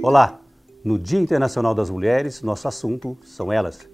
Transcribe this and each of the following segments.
Olá! No Dia Internacional das Mulheres, nosso assunto são elas.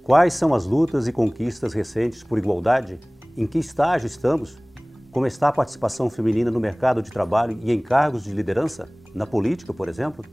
Quais são as lutas e conquistas recentes por igualdade? Em que estágio estamos? Como está a participação feminina no mercado de trabalho e em cargos de liderança? Na política, por exemplo?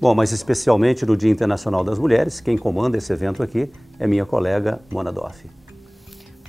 Bom, mas especialmente no Dia Internacional das Mulheres, quem comanda esse evento aqui é minha colega Mona Dorf.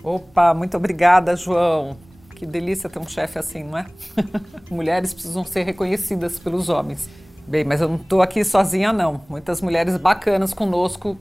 Opa, muito obrigada, João. Que delícia ter um chefe assim, não é? Mulheres precisam ser reconhecidas pelos homens. Bem, mas eu não estou aqui sozinha, não. Muitas mulheres bacanas conosco.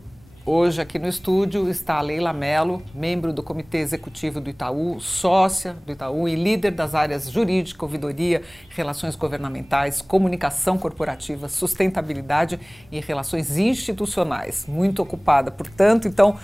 Hoje, aqui no estúdio, está a Leila Mello, membro do Comitê Executivo do Itaú, sócia do Itaú e líder das áreas jurídica, ouvidoria, relações governamentais, comunicação corporativa, sustentabilidade e relações institucionais. Muito ocupada, portanto, então,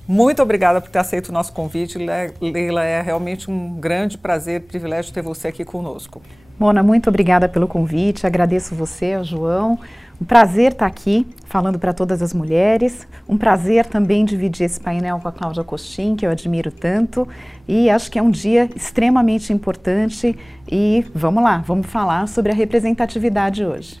muito obrigada por ter aceito o nosso convite, Leila. É realmente um grande prazer, privilégio ter você aqui conosco. Mona, muito obrigada pelo convite. Agradeço você, o João. Um prazer estar aqui falando para todas as mulheres. Um prazer também dividir esse painel com a Cláudia Costin, que eu admiro tanto. E acho que é um dia extremamente importante. E vamos lá, vamos falar sobre a representatividade hoje.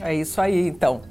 É isso aí, então.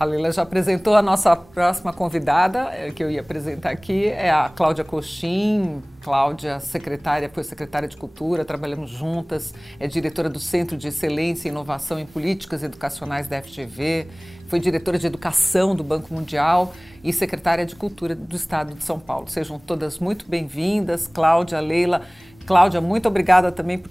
A Leila já apresentou a nossa próxima convidada, eh, que eu ia apresentar aqui, é a Cláudia Coxim. Cláudia, secretária, foi secretária de Cultura, trabalhamos juntas, é diretora do Centro de Excelência e Inovação em Políticas Educacionais da FGV, foi diretora de Educação do Banco Mundial e secretária de Cultura do Estado de São Paulo. Sejam todas muito bem-vindas, Cláudia, Leila. Cláudia, muito obrigada também por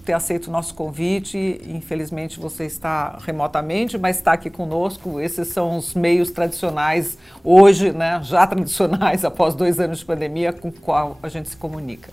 ter aceito o nosso convite. Infelizmente você está remotamente, mas está aqui conosco. Esses são os meios tradicionais hoje, né, já tradicionais após dois anos de pandemia, com o qual a gente se comunica.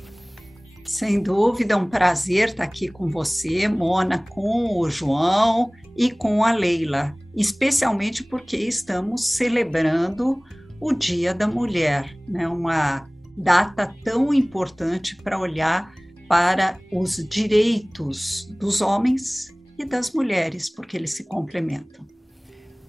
Sem dúvida, é um prazer estar aqui com você, Mona, com o João e com a Leila, especialmente porque estamos celebrando o Dia da Mulher, né? uma data tão importante para olhar para os direitos dos homens e das mulheres, porque eles se complementam.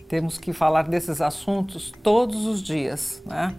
Temos que falar desses assuntos todos os dias, né?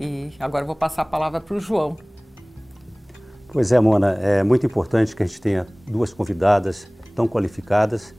E agora vou passar a palavra para o João. Pois é, Mona, é muito importante que a gente tenha duas convidadas tão qualificadas,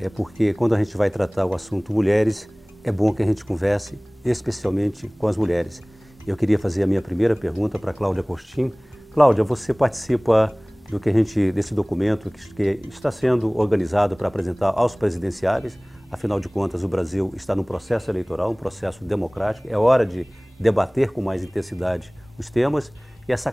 é porque quando a gente vai tratar o assunto mulheres, é bom que a gente converse especialmente com as mulheres. Eu queria fazer a minha primeira pergunta para Cláudia Costin, Cláudia, você participa do que a gente desse documento que, está sendo organizado para apresentar aos presidenciáveis. Afinal de contas, o Brasil está num processo eleitoral, um processo democrático. É hora de debater com mais intensidade os temas. E essa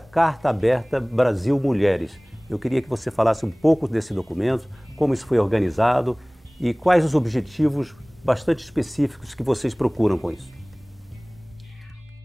carta aberta Brasil Mulheres. Eu queria que você falasse um pouco desse documento, como isso foi organizado e quais os objetivos bastante específicos que vocês procuram com isso.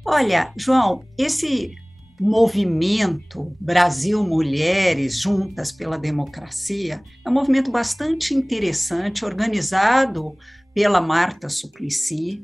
Olha, João, esse movimento Brasil Mulheres Juntas pela Democracia é um movimento bastante interessante, organizado pela Marta Suplicy,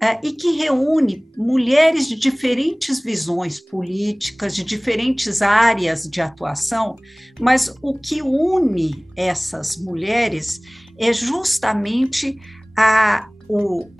é, e que reúne mulheres de diferentes visões políticas, de diferentes áreas de atuação, mas o que une essas mulheres é justamente a, o,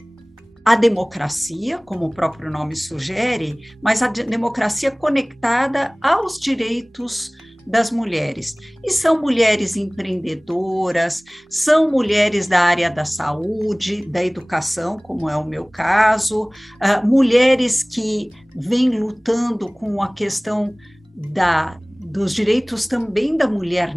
a democracia, como o próprio nome sugere, mas a democracia conectada aos direitos das mulheres. E são mulheres empreendedoras, são mulheres da área da saúde, da educação, como é o meu caso, uh, mulheres que vêm lutando com a questão da, dos direitos também da mulher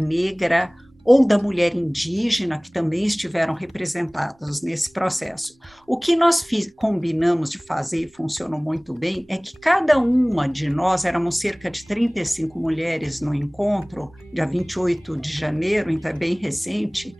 negra, ou da mulher indígena, que também estiveram representados nesse processo. O que nós combinamos de fazer e funcionou muito bem é que cada uma de nós, éramos cerca de 35 mulheres no encontro, dia 28 de janeiro, então é bem recente,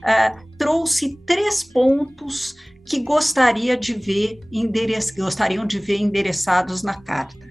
uh, trouxe três pontos que gostaria de ver gostariam de ver endereçados na carta.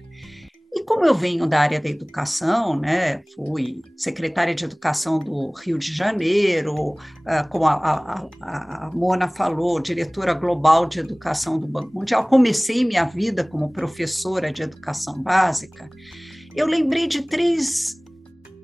E como eu venho da área da educação, né, fui secretária de Educação do Rio de Janeiro, ah, como a, a, a, Mona falou, diretora global de Educação do Banco Mundial, comecei minha vida como professora de Educação Básica, eu lembrei de três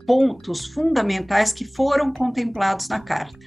pontos fundamentais que foram contemplados na carta.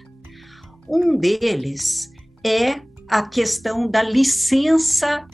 Um deles é a questão da licença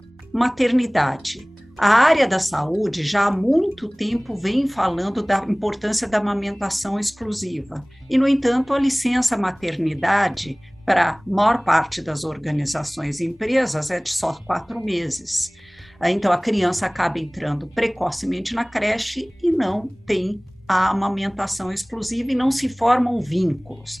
maternidade. A área da saúde já há muito tempo vem falando da importância da amamentação exclusiva. E, no entanto, a licença maternidade para a maior parte das organizações e empresas, é de só quatro meses. Então, a criança acaba entrando precocemente na creche e não tem a amamentação exclusiva e não se formam vínculos.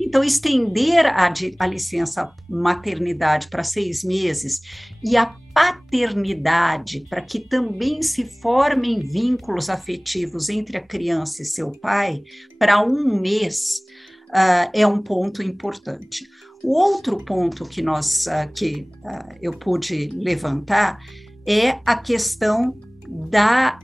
Então, estender a, a licença maternidade para seis meses e a paternidade para que também se formem vínculos afetivos entre a criança e seu pai para um mês uh, é um ponto importante. O outro ponto que nós uh, que uh, eu pude levantar é a questão da,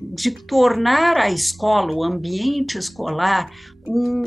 de tornar a escola, o ambiente escolar, um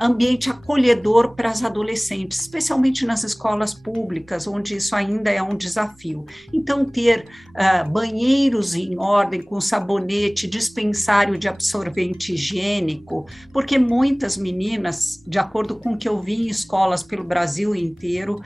ambiente acolhedor para as adolescentes, especialmente nas escolas públicas, onde isso ainda é um desafio. Então, ter uh, banheiros em ordem, com sabonete, dispensário de absorvente higiênico, porque muitas meninas, de acordo com o que eu vi em escolas pelo Brasil inteiro,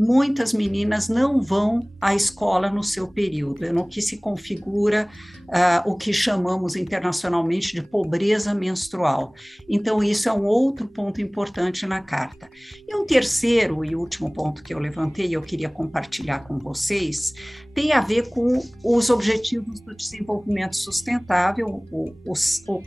muitas meninas não vão à escola no seu período, no que se configura uh, o que chamamos internacionalmente de pobreza menstrual. Então, isso é um outro ponto importante na carta. E um terceiro e último ponto que eu levantei e eu queria compartilhar com vocês tem a ver com os objetivos do desenvolvimento sustentável, o, o, o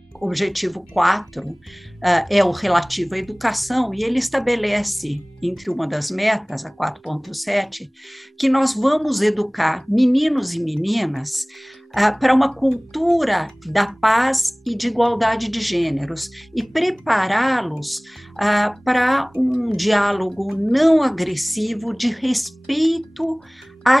objetivo 4 uh, ah, é o relativo à educação, e ele estabelece, entre uma das metas, a 4.7, que nós vamos educar meninos e meninas uh, para uma cultura da paz e de igualdade de gêneros e prepará-los uh, para um diálogo não agressivo de respeito à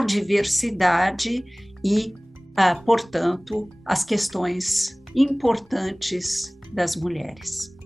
diversidade e, portanto, às questões importantes das mulheres.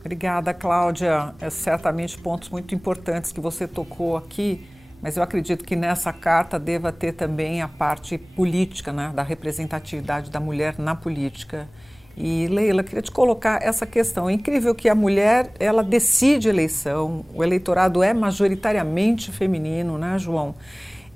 Obrigada, Cláudia. É certamente pontos muito importantes que você tocou aqui, mas eu acredito que nessa carta deva ter também a parte política, né, da representatividade da mulher na política. E Leila, queria te colocar essa questão. É incrível que a mulher, ela decide eleição, o eleitorado é majoritariamente feminino, né, João?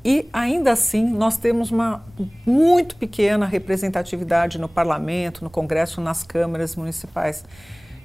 E ainda assim, nós temos uma muito pequena representatividade no parlamento, no Congresso, nas câmaras municipais.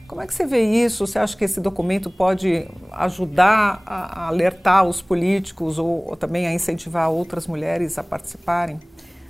Como é que você vê isso? Você acha que esse documento pode ajudar a alertar os políticos ou, ou também a incentivar outras mulheres a participarem?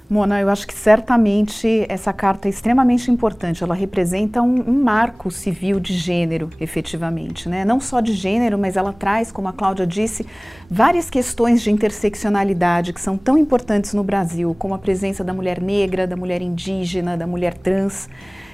Mona, eu acho que certamente essa carta é extremamente importante. Ela representa um, um, marco civil de gênero, efetivamente. Né? Não só de gênero, mas ela traz, como a Cláudia disse, várias questões de interseccionalidade que são tão importantes no Brasil, como a presença da mulher negra, da mulher indígena, da mulher trans.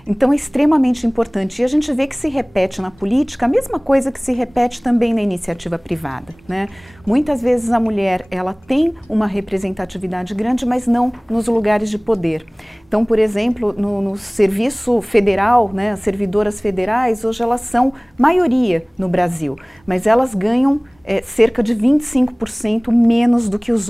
Então é extremamente importante. E a gente vê que se repete na política a mesma coisa que se repete também na iniciativa privada. Né? Muitas vezes a mulher ela tem uma representatividade grande, mas não nos lugares de poder. Então, por exemplo, no, no serviço federal, né, as servidoras federais, hoje elas são maioria no Brasil, mas elas ganham é, cerca de 25% menos do que os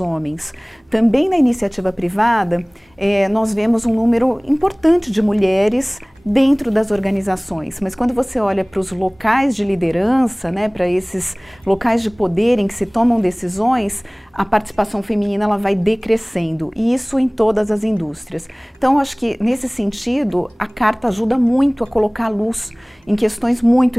homens. Também na iniciativa privada, é, nós vemos um número importante de mulheres dentro das organizações, mas quando você olha para os locais de liderança, né, para esses locais de poder em que se tomam decisões, a participação feminina ela vai decrescendo, e isso em todas as indústrias. Então, acho que nesse sentido, a carta ajuda muito a colocar luz em questões muito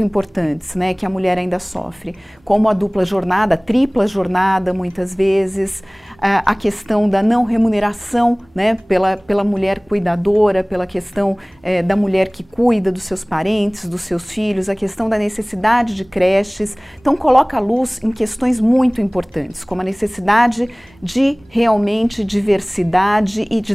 importantes, né, que a mulher ainda sofre, como a dupla jornada, a tripla jornada, muitas vezes, a questão da não remuneração né, pela, pela mulher cuidadora, pela questão é, da mulher que cuida dos seus parentes, dos seus filhos, a questão da necessidade de creches. Então, coloca a luz em questões muito importantes, como a necessidade de realmente diversidade e de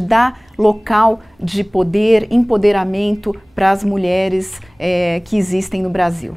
dar local de poder, empoderamento para as mulheres é, que existem no Brasil.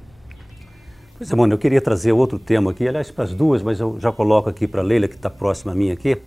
Pois é, mano, eu queria trazer outro tema aqui, aliás, para as duas, mas eu já coloco aqui para a Leila, que está próxima a mim aqui,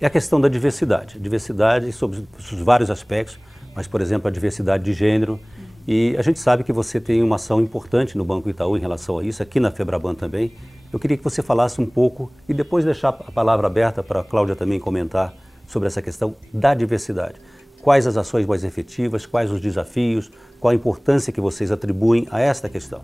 é a questão da diversidade. Diversidade sobre os vários aspectos, mas, por exemplo, a diversidade de gênero. E a gente sabe que você tem uma ação importante no Banco Itaú em relação a isso, aqui na Febraban também. Eu queria que você falasse um pouco e depois deixar a palavra aberta para a Cláudia também comentar sobre essa questão da diversidade. Quais as ações mais efetivas, quais os desafios, qual a importância que vocês atribuem a esta questão?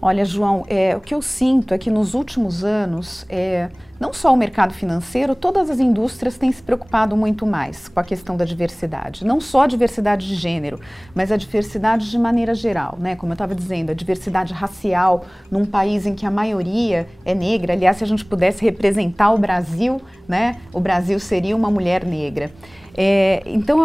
Olha, João, é, o que eu sinto é que nos últimos anos, é, não só o mercado financeiro, todas as indústrias têm se preocupado muito mais com a questão da diversidade. Não só a diversidade de gênero, mas a diversidade de maneira geral, né? Como eu estava dizendo, a diversidade racial num país em que a maioria é negra. Aliás, se a gente pudesse representar o Brasil, né? O Brasil seria uma mulher negra. É, então, eu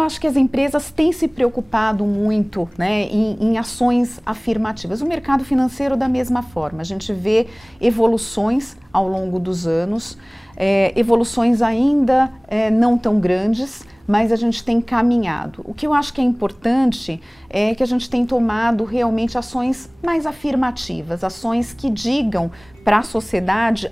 acho que as empresas têm se preocupado muito né, em, em, ações afirmativas. O mercado financeiro, da mesma forma, a gente vê evoluções ao longo dos anos, é, evoluções ainda é, não tão grandes, mas a gente tem caminhado. O que eu acho que é importante é que a gente tem tomado realmente ações mais afirmativas, ações que digam para a sociedade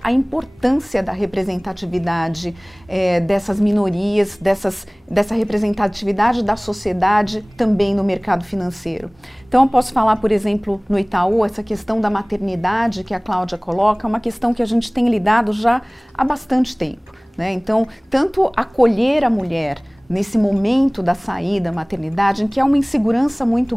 a importância da representatividade é, dessas minorias, dessas, dessa representatividade da sociedade também no mercado financeiro. Então, eu posso falar, por exemplo, no Itaú, essa questão da maternidade que a Cláudia coloca, é uma questão que a gente tem lidado já há bastante tempo. Né? Então, tanto acolher a mulher, nesse momento da saída da maternidade, em que há uma insegurança muito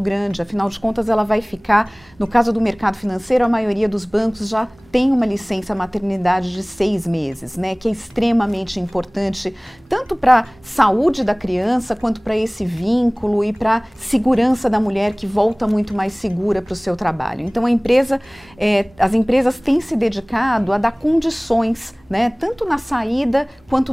grande, afinal de contas, ela vai ficar, no caso do mercado financeiro, a maioria dos bancos já tem uma licença maternidade de seis meses, né, que é extremamente importante, tanto para a saúde da criança, quanto para esse vínculo e para a segurança da mulher, que volta muito mais segura para o seu trabalho. Então, a empresa, é, as empresas têm se dedicado a dar condições, né, tanto na saída quanto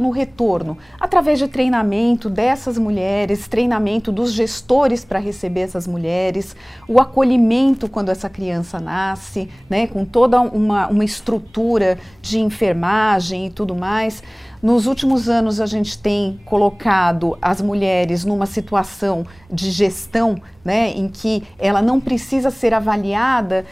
no retorno, através de treinamento, dessas mulheres, treinamento dos gestores para receber essas mulheres, o acolhimento quando essa criança nasce, né, com toda uma, uma estrutura de enfermagem e tudo mais. Nos últimos anos, a gente tem colocado as mulheres numa situação de gestão, né, em que ela não precisa ser avaliada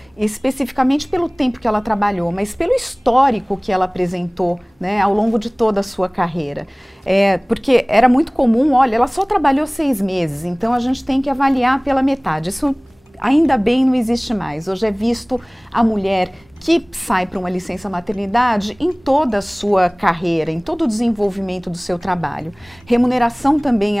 especificamente pelo tempo que ela trabalhou, mas pelo histórico que ela apresentou né, ao longo de toda a sua carreira. É, porque era muito comum, olha, ela só trabalhou seis meses, então a gente tem que avaliar pela metade. Isso ainda bem não existe mais. Hoje é visto a mulher que sai para uma licença maternidade em toda a sua carreira, em todo o desenvolvimento do seu trabalho. Remuneração também é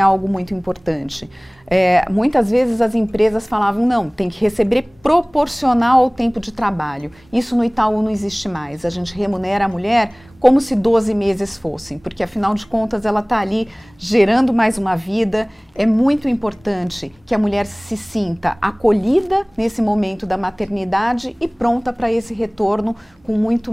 algo muito importante. É, muitas vezes as empresas falavam, não, tem que receber proporcional ao tempo de trabalho. Isso no Itaú não existe mais. A gente remunera a mulher como se 12 meses fossem, porque afinal de contas ela está ali gerando mais uma vida. É muito importante que a mulher se sinta acolhida nesse momento da maternidade e pronta para esse retorno com muito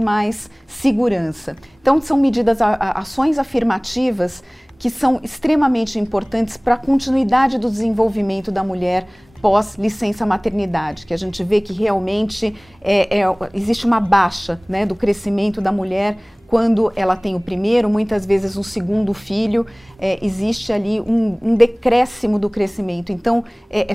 mais segurança. Então, são medidas, ações afirmativas que são extremamente importantes para a continuidade do desenvolvimento da mulher pós licença maternidade, que a gente vê que realmente é, é, existe uma baixa né, do crescimento da mulher quando ela tem o primeiro, muitas vezes um segundo filho, é, existe ali um, um, decréscimo do crescimento. Então, é, é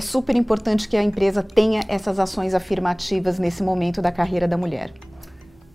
super importante que a empresa tenha essas ações afirmativas nesse momento da carreira da mulher.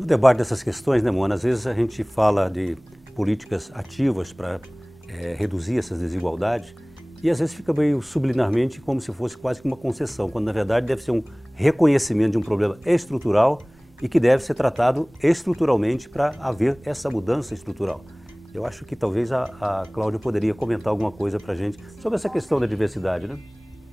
No debate dessas questões, né, Mona, às vezes a gente fala de políticas ativas para é, reduzir essas desigualdades e às vezes fica meio subliminarmente como se fosse quase que uma concessão, quando na verdade deve ser um reconhecimento de um problema estrutural e que deve ser tratado estruturalmente para haver essa mudança estrutural. Eu acho que talvez a, a Cláudia poderia comentar alguma coisa para a gente sobre essa questão da diversidade, né?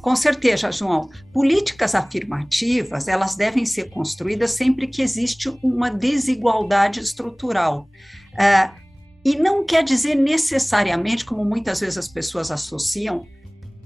Com certeza, João. Políticas afirmativas, elas devem ser construídas sempre que existe uma desigualdade estrutural. Uh, e não quer dizer necessariamente, como muitas vezes as pessoas associam,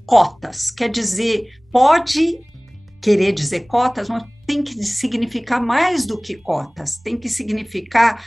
cotas. Quer dizer, pode querer dizer cotas, mas tem que significar mais do que cotas, tem que significar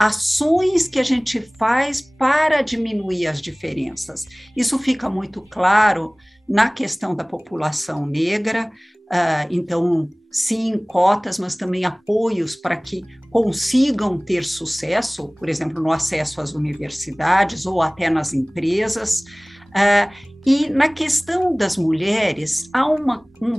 ações que a gente faz para diminuir as diferenças. Isso fica muito claro na questão da população negra, uh, então, sim, cotas, mas também apoios para que consigam ter sucesso, por exemplo, no acesso às universidades ou até nas empresas. Uh, e na questão das mulheres, há uma, um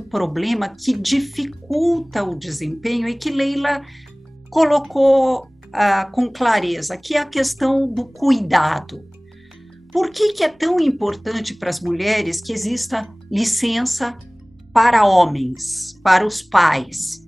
problema que dificulta o desempenho e que Leila colocou uh, com clareza, que é a questão do cuidado. Por que, que é tão importante para as mulheres que exista licença para homens, para os pais?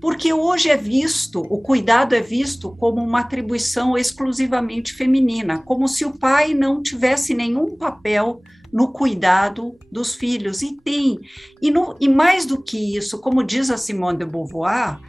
Porque hoje é visto, o cuidado é visto como uma atribuição exclusivamente feminina, como se o pai não tivesse nenhum papel no cuidado dos filhos. E tem. E, no, e mais do que isso, como diz a Simone de Beauvoir,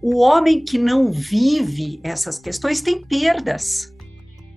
o homem que não vive essas questões tem perdas.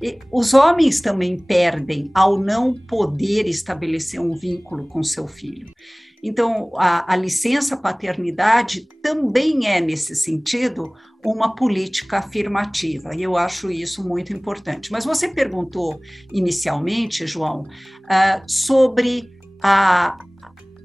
E os homens também perdem ao não poder estabelecer um vínculo com seu filho. Então, a, a, licença paternidade também é, nesse sentido, uma política afirmativa, e eu acho isso muito importante. Mas você perguntou inicialmente, João, uh, sobre a,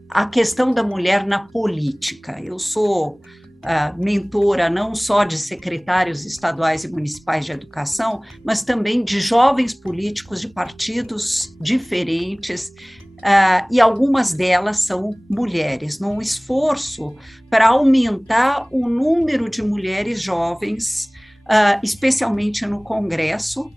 a questão da mulher na política. Eu sou Uh, mentora não só de secretários estaduais e municipais de educação, mas também de jovens políticos de partidos diferentes Uh, e algumas delas são mulheres, num esforço para aumentar o número de mulheres jovens, uh, especialmente no Congresso.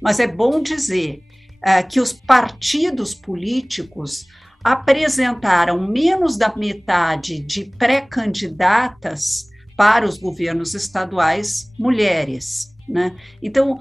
Mas é bom dizer uh, que os partidos políticos apresentaram menos da metade de pré-candidatas para os governos estaduais mulheres. Né? Então,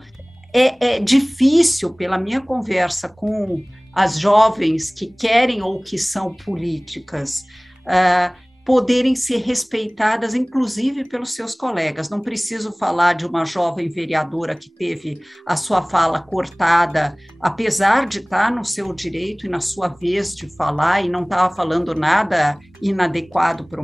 é, é difícil, pela minha conversa com as jovens que querem ou que são políticas uh, poderem ser respeitadas, inclusive pelos seus colegas. Não preciso falar de uma jovem vereadora que teve a sua fala cortada, apesar de estar no seu direito e na sua vez de falar e não estava falando nada inadequado para o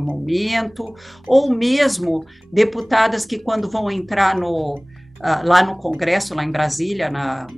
momento, ou mesmo deputadas que, quando vão entrar no, uh, lá no Congresso, lá em Brasília, na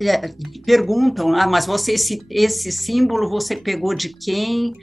é, perguntam, ah, mas você esse, esse símbolo você pegou de quem?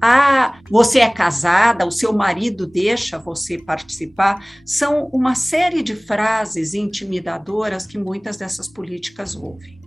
Ah, você é casada, o seu marido deixa você participar. São uma série de frases intimidadoras que muitas dessas políticas ouvem.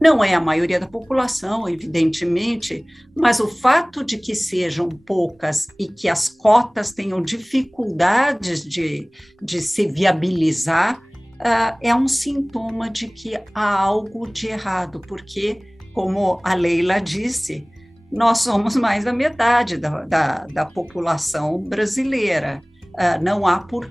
Não é a maioria da população, evidentemente, mas o fato de que sejam poucas e que as cotas tenham dificuldades de, de se viabilizar uh, é um sintoma de que há algo de errado, porque, como a Leila disse, nós somos mais da metade da, da, da população brasileira. Uh, não há por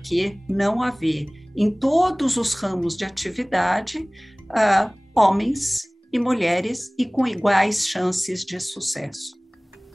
que não haver. Em todos os ramos de atividade, uh, homens e mulheres e com iguais chances de sucesso.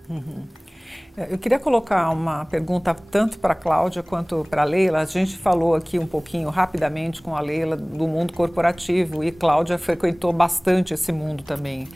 Uhum. Eu queria colocar uma pergunta tanto para a Cláudia quanto para a Leila. A gente falou aqui um pouquinho rapidamente com a Leila do mundo corporativo e Cláudia frequentou bastante esse mundo também.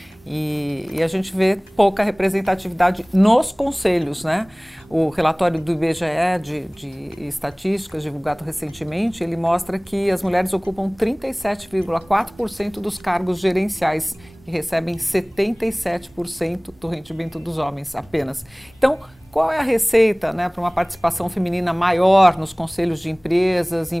E, e, a gente vê pouca representatividade nos conselhos, né? O relatório do IBGE de, de estatísticas divulgado recentemente, ele mostra que as mulheres ocupam 37,4% dos cargos gerenciais e recebem 77% do rendimento dos homens apenas. Então, qual é a receita né, para uma participação feminina maior nos conselhos de empresas, em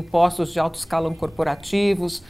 postos de alto escalão corporativos?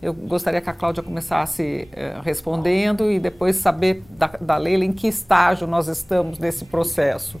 Eu gostaria que a Cláudia começasse eh, respondendo e depois saber da, da Leila em que estágio nós estamos nesse processo.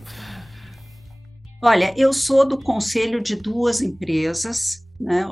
Olha, eu sou do conselho de duas empresas, né?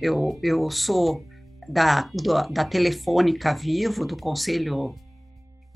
Eu, eu sou da, da Telefônica Vivo, do conselho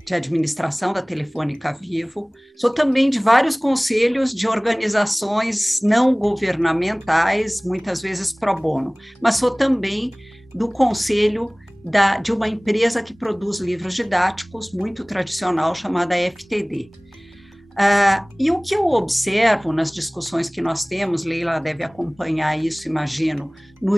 de administração da Telefônica Vivo. Sou também de vários conselhos de organizações não governamentais, muitas vezes pro bono, mas sou também do conselho da, de uma empresa que produz livros didáticos, muito tradicional, chamada FTD. Uh, ah, e o que eu observo nas discussões que nós temos, Leila deve acompanhar isso, imagino, no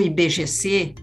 IBGC,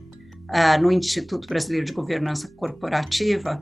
uh, no Instituto Brasileiro de Governança Corporativa,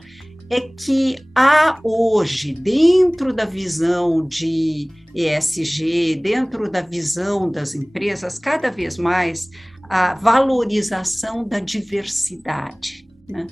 é que há hoje, dentro da visão de ESG, dentro da visão das empresas, cada vez mais a valorização da diversidade. Né?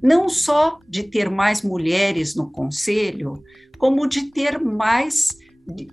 Não só de ter mais mulheres no conselho, como de ter mais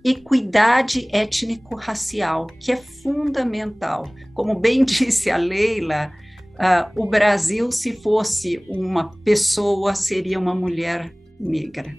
equidade étnico-racial, que é fundamental. Como bem disse a Leila, uh, o Brasil, se fosse uma pessoa, seria uma mulher negra.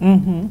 Uhum.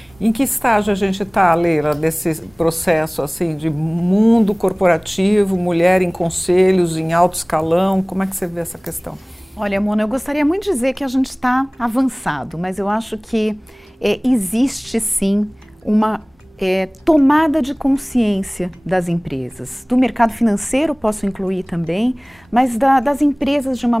Em que estágio a gente está, Leila, desse processo assim de mundo corporativo, mulher em conselhos, em alto escalão? Como é que você vê essa questão? Olha, Mona, eu gostaria muito de dizer que a gente está avançado, mas eu acho que é, existe sim uma é, tomada de consciência das empresas. Do mercado financeiro posso incluir também, mas da, das empresas de uma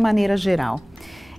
maneira geral.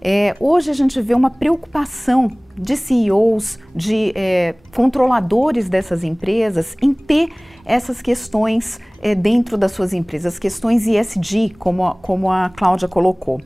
É, hoje a gente vê uma preocupação de CEOs, de é, controladores dessas empresas em ter essas questões é, dentro das suas empresas, questões ESG, como a, como a Cláudia colocou.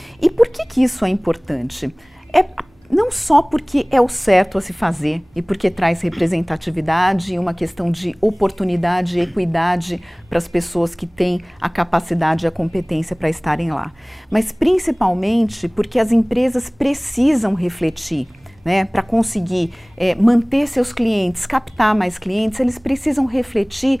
E por que, que isso é importante? É não só porque é o certo a se fazer e porque traz representatividade e uma questão de oportunidade e equidade para as pessoas que têm a capacidade e a competência para estarem lá, mas principalmente porque as empresas precisam refletir. Né, para conseguir é, manter seus clientes, captar mais clientes, eles precisam refletir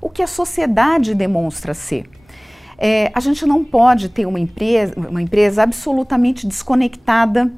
o que a sociedade demonstra ser. É, a gente não pode ter uma empresa, uma empresa absolutamente desconectada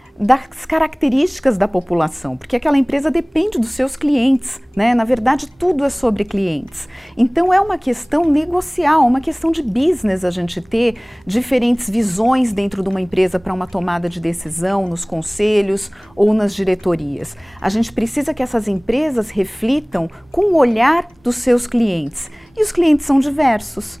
das características da população, porque aquela empresa depende dos seus clientes, né? Na verdade, tudo é sobre clientes. Então é uma questão negocial, uma questão de business a gente ter diferentes visões dentro de uma empresa para uma tomada de decisão nos conselhos ou nas diretorias. A gente precisa que essas empresas reflitam com o olhar dos seus clientes. E os clientes são diversos,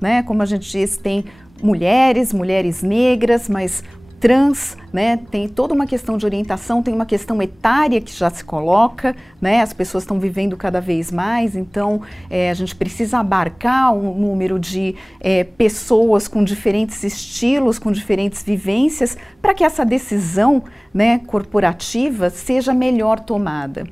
né? Como a gente diz, tem mulheres, mulheres negras, mas trans, né? Tem toda uma questão de orientação, tem uma questão etária que já se coloca, né? As pessoas estão vivendo cada vez mais, então é, a gente precisa abarcar um número de é, pessoas com diferentes estilos, com diferentes vivências, para que essa decisão, né, corporativa seja melhor tomada.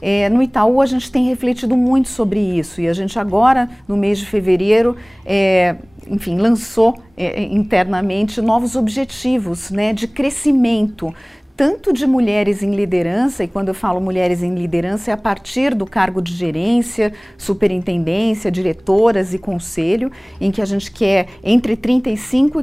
É, no Itaú, a gente tem refletido muito sobre isso. E a gente agora, no mês de fevereiro, é, enfim, lançou é, internamente novos objetivos né, de crescimento, tanto de mulheres em liderança, e quando eu falo mulheres em liderança, é a partir do cargo de gerência, superintendência, diretoras e conselho, em que a gente quer entre 35% e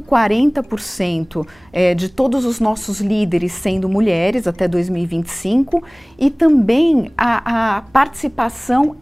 40% é, de todos os nossos líderes sendo mulheres até 2025, e também a, a participação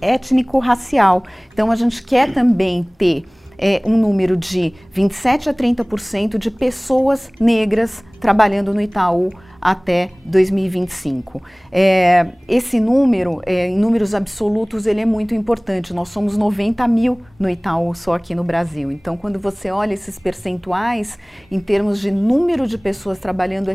étnico-racial. Então, a gente quer também ter é, um número de 27 a 30% de pessoas negras trabalhando no Itaú até 2025. É, esse número, é, em números absolutos, ele é muito importante. Nós somos 90 mil no Itaú só aqui no Brasil. Então, quando você olha esses percentuais, em termos de número de pessoas trabalhando, é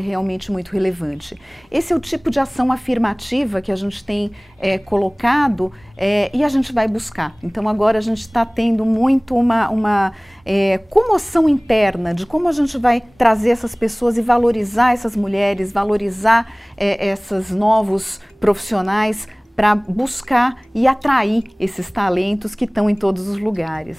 realmente muito relevante. Esse é o tipo de ação afirmativa que a gente tem é, colocado é, e a gente vai buscar. Então, agora a gente está tendo muito uma, uma é, comoção interna de como a gente vai trazer essas pessoas e valorizar essas mulheres, valorizar é, esses novos profissionais para buscar e atrair esses talentos que estão em todos os lugares.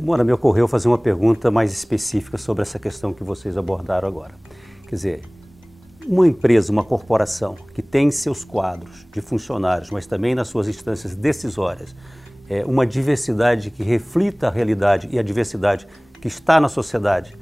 Mona, me ocorreu fazer uma pergunta mais específica sobre essa questão que vocês abordaram agora. Quer dizer, uma empresa, uma corporação que tem seus quadros de funcionários, mas também nas suas instâncias decisórias, é, uma diversidade que reflita a realidade e a diversidade que está na sociedade,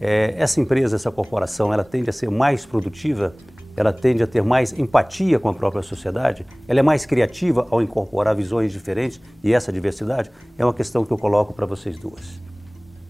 é, essa empresa, essa corporação, ela tende a ser mais produtiva, ela tende a ter mais empatia com a própria sociedade, ela é mais criativa ao incorporar visões diferentes e essa diversidade é uma questão que eu coloco para vocês duas.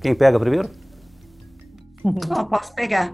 Quem pega primeiro? Oh, posso pegar.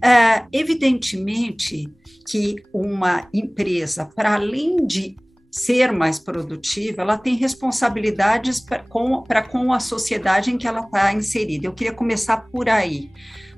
É, evidentemente que uma empresa, para além de ser mais produtiva, ela tem responsabilidades para com, com a sociedade em que ela está inserida. Eu queria começar por aí,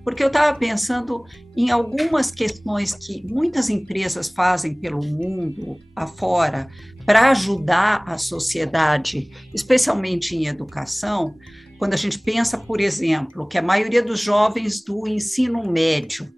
porque eu estava pensando em algumas questões que muitas empresas fazem pelo mundo afora para ajudar a sociedade, especialmente em educação. Quando a gente pensa, por exemplo, que a maioria dos jovens do ensino médio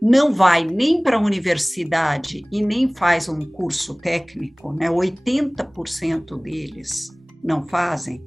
não vai nem para a universidade e nem faz um curso técnico, né? 80% deles não fazem,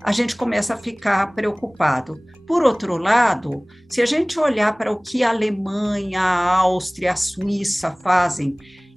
a gente começa a ficar preocupado. Por outro lado, se a gente olhar para o que a Alemanha, a Áustria, a Suíça fazem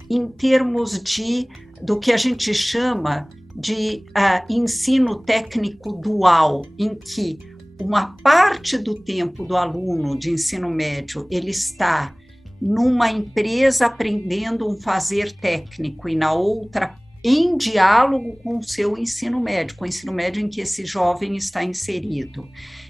em termos de do que a gente chama de uh, ensino técnico dual, em que uma parte do tempo do aluno de ensino médio ele está numa empresa aprendendo um fazer técnico e na outra em diálogo com o seu ensino médio, com o ensino médio em que esse jovem está inserido.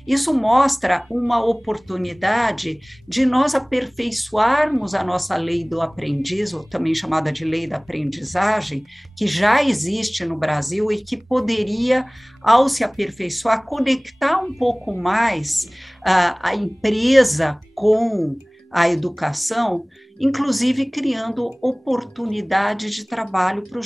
Isso mostra uma oportunidade de nós aperfeiçoarmos a nossa lei do aprendiz, ou também chamada de lei da aprendizagem, que já existe no Brasil e que poderia, ao se aperfeiçoar, conectar um pouco mais a, a empresa com a educação, inclusive criando oportunidade de trabalho para os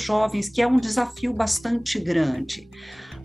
jovens, que é um desafio bastante grande.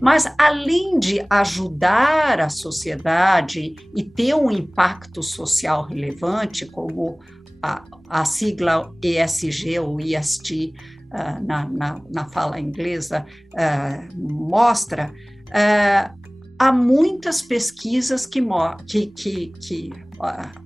Mas, além de ajudar a sociedade e ter um impacto social relevante, como a, a sigla ESG ou ESG uh, na, na, na, fala inglesa uh, mostra, uh, há muitas pesquisas que, que, que, que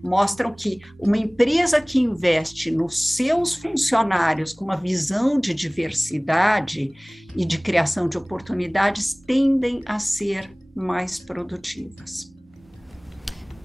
mostram que uma empresa que investe nos seus funcionários com uma visão de diversidade e de criação de oportunidades tendem a ser mais produtivas.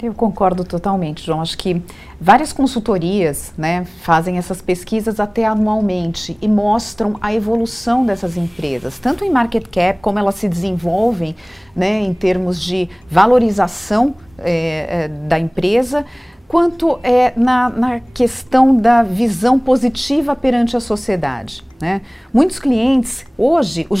Eu concordo totalmente, João. Acho que várias consultorias né, fazem essas pesquisas até anualmente e mostram a evolução dessas empresas, tanto em market cap, como elas se desenvolvem né, em termos de valorização é, da empresa, quanto é na, na questão da visão positiva perante a sociedade. Né? Muitos clientes, hoje, os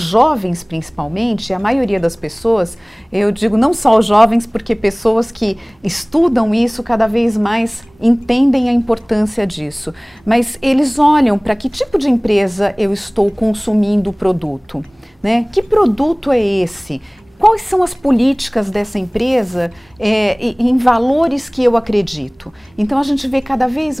jovens principalmente, a maioria das pessoas, eu digo não só os jovens, porque pessoas que estudam isso cada vez mais entendem a importância disso, mas eles olham para que tipo de empresa eu estou consumindo o produto. Né? Que produto é esse? Quais são as políticas dessa empresa é, em valores que eu acredito? Então, a gente vê cada vez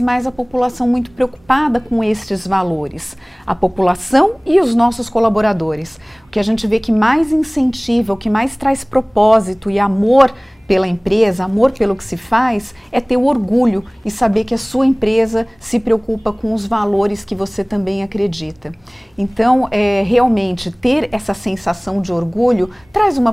mais a população muito preocupada com estes valores, a população e os nossos colaboradores. O que a gente vê que mais incentiva, o que mais traz propósito e amor pela empresa, amor pelo que se faz, é ter orgulho e saber que a sua empresa se preocupa com os valores que você também acredita. Então, é, realmente, ter essa sensação de orgulho traz uma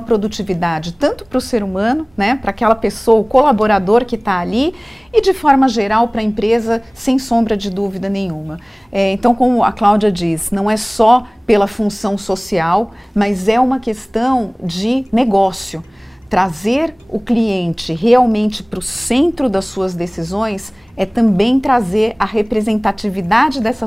produtividade tanto para o ser humano, né, para aquela pessoa, o colaborador que está ali, e de forma geral para a empresa, sem sombra de dúvida nenhuma. É, então, como a Cláudia diz, não é só pela função social, mas é uma questão de negócio trazer o cliente realmente para o centro das suas decisões é também trazer a representatividade dessa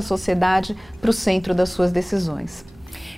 sociedade para o centro das suas decisões.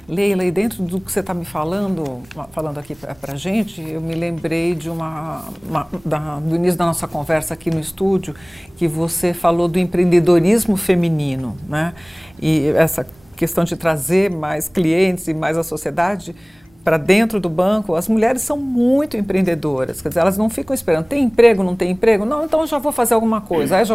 Leila, e dentro do que você está me falando, falando aqui para a gente, eu me lembrei de uma, uma da, do início da nossa conversa aqui no estúdio, que você falou do empreendedorismo feminino, né? E essa questão de trazer mais clientes e mais a sociedade para dentro do banco, as mulheres são muito empreendedoras. Quer dizer, elas não ficam esperando, tem emprego, não tem emprego? Não, então eu já vou fazer alguma coisa. Aí já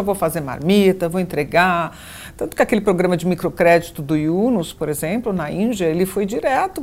vou fazer marmita, vou entregar. Tanto que aquele programa de microcrédito do Yunus, por exemplo, na Índia, ele foi direto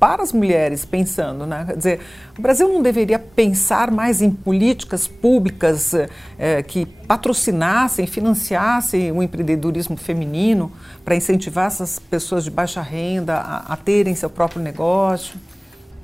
para as mulheres pensando, né? Quer dizer, o Brasil não deveria pensar mais em políticas públicas eh, que patrocinassem, financiassem o empreendedorismo feminino para incentivar essas pessoas de baixa renda a, a terem seu próprio negócio?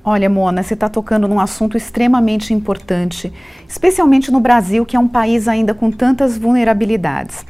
Olha, Mona, você está tocando num assunto extremamente importante, especialmente no Brasil, que é um país ainda com tantas vulnerabilidades.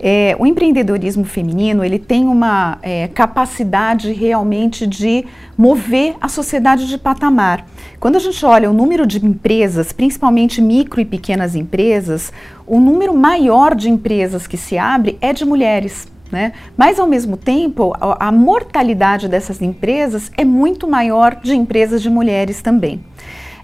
É, o empreendedorismo feminino ele tem uma é, capacidade realmente de mover a sociedade de patamar. Quando a gente olha o número de empresas, principalmente micro e pequenas empresas, o número maior de empresas que se abre é de mulheres. Né? Mas, ao mesmo tempo, a, a mortalidade dessas empresas é muito maior de empresas de mulheres também.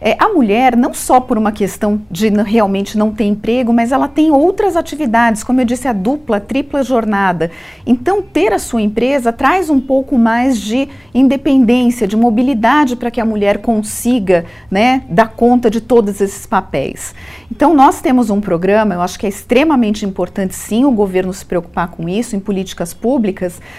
É, a mulher, não só por uma questão de realmente não ter emprego, mas ela tem outras atividades, como eu disse, a dupla, a tripla jornada. Então, ter a sua empresa traz um pouco mais de independência, de mobilidade para que a mulher consiga né, dar conta de todos esses papéis. Então, nós temos um programa, eu acho que é extremamente importante, sim, o governo se preocupar com isso em políticas públicas.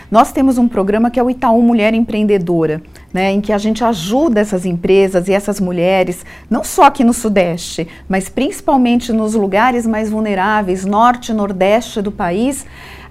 Nós temos um programa que é o Itaú Mulher Empreendedora, né, em que a gente ajuda essas empresas e essas mulheres não só aqui no Sudeste, mas principalmente nos lugares mais vulneráveis, norte e nordeste do país,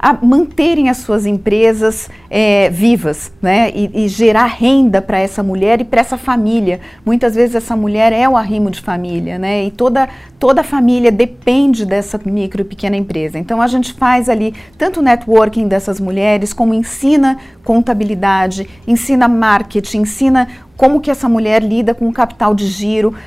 a manterem as suas empresas é, vivas, né? E, e gerar renda para essa mulher e para essa família. Muitas vezes essa mulher é o arrimo de família, né? E toda, toda a família depende dessa micro e pequena empresa. Então a gente faz ali tanto o networking dessas mulheres, como ensina contabilidade, ensina marketing, ensina como que essa mulher lida com o capital de giro.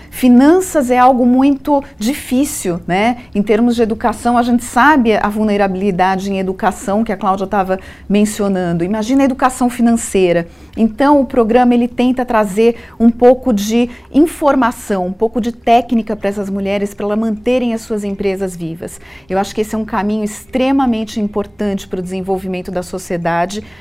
Finanças é algo muito difícil, né? Em termos de educação, a gente sabe a vulnerabilidade em educação que a Cláudia estava mencionando. Imagina a educação financeira. Então, o programa ele tenta trazer um pouco de informação, um pouco de técnica para essas mulheres para elas manterem as suas empresas vivas. Eu acho que esse é um caminho extremamente importante para o desenvolvimento da sociedade.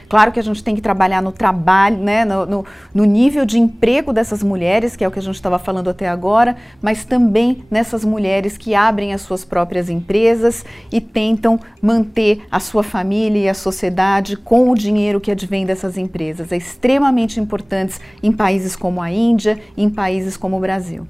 Claro que a gente tem que trabalhar no trabalho, né, no, no, no nível de emprego dessas mulheres, que é o que a gente estava falando até agora, mas também nessas mulheres que abrem as suas próprias empresas e tentam manter a sua família e a sociedade com o dinheiro que advém dessas empresas. É extremamente importante em países como a Índia e em países como o Brasil.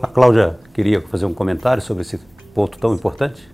A Cláudia queria fazer um comentário sobre esse ponto tão importante?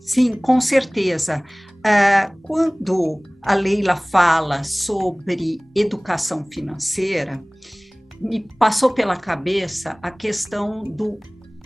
Sim, com certeza. Uh, quando a Leila fala sobre educação financeira, me passou pela cabeça a questão do,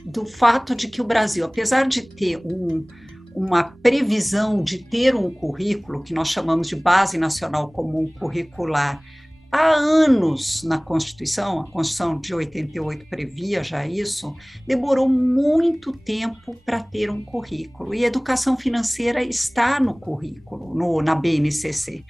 do fato de que o Brasil, apesar de ter um, uma previsão de ter um currículo, que nós chamamos de Base Nacional Comum Curricular, há anos na Constituição, a Constituição de 88 previa já isso, demorou muito tempo para ter um currículo. E educação financeira está no currículo, no, na BNCC.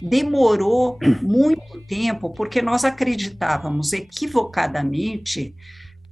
Demorou muito tempo porque nós acreditávamos equivocadamente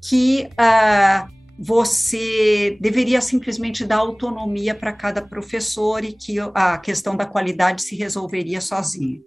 que ah, você deveria simplesmente dar autonomia para cada professor e que a questão da qualidade se resolveria sozinha.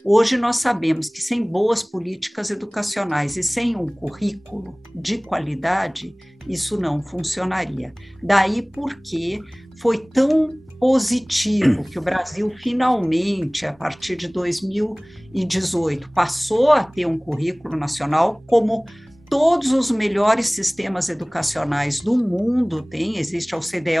Hoje nós sabemos que sem boas políticas educacionais e sem um currículo de qualidade, isso não funcionaria. Daí porque foi tão positivo que o Brasil finalmente, a partir de 2018, passou a ter um currículo nacional como todos os melhores sistemas educacionais do mundo têm, existe a OCDE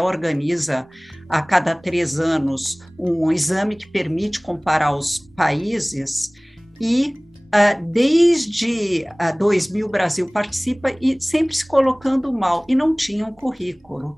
organiza a cada três anos um exame que permite comparar os países e uh, desde uh, 2000 o Brasil participa e sempre se colocando mal e não tinha um currículo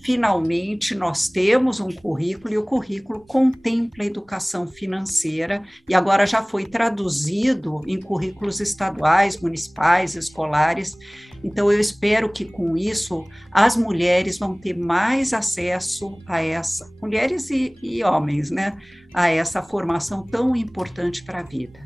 finalmente nós temos um currículo e o currículo contempla a educação financeira e agora já foi traduzido em currículos estaduais, municipais, escolares. Então eu espero que com isso as mulheres vão ter mais acesso a essa, mulheres e, e homens, né, a essa formação tão importante para a vida.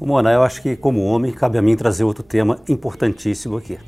Mona, eu acho que como homem cabe a mim trazer outro tema importantíssimo aqui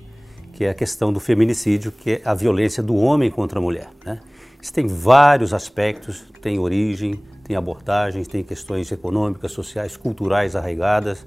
que é a questão do feminicídio, que é a violência do homem contra a mulher. Né? Isso tem vários aspectos, tem origem, tem abordagens, tem questões econômicas, sociais, culturais arraigadas.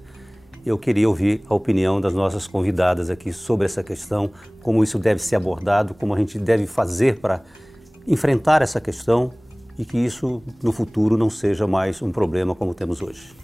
Eu queria ouvir a opinião das nossas convidadas aqui sobre essa questão, como isso deve ser abordado, como a gente deve fazer para enfrentar essa questão e que isso no futuro não seja mais um problema como temos hoje.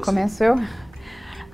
Começo eu?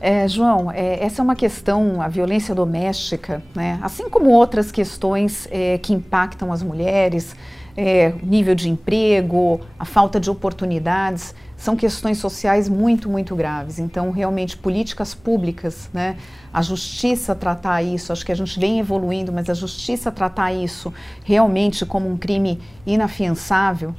É, João, é, essa é uma questão, a violência doméstica, né? assim como outras questões é, que impactam as mulheres, é, nível de emprego, a falta de oportunidades, são questões sociais muito, muito graves. Então, realmente, políticas públicas, né? a justiça tratar isso, acho que a gente vem evoluindo, mas a justiça tratar isso realmente como um crime inafiançável,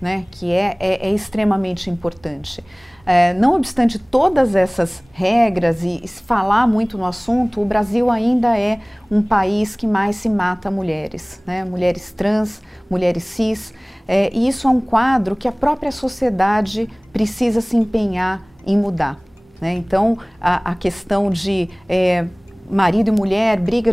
né? que é, é, é extremamente importante. É, não obstante todas essas regras e falar muito no assunto, o Brasil ainda é um país que mais se mata mulheres, né? mulheres trans, mulheres cis, é, e isso é um quadro que a própria sociedade precisa se empenhar em mudar. Né? Então, a, a, questão de é, marido e mulher, briga